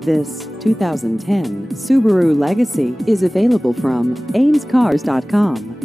This 2010 Subaru Legacy is available from amescars.com.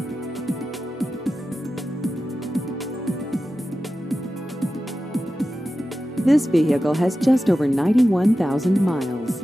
This vehicle has just over 91,000 miles.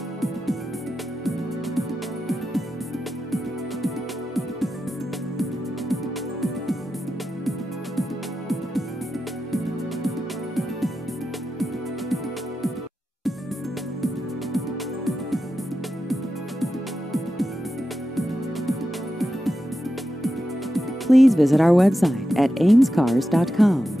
Please visit our website at amescars.com.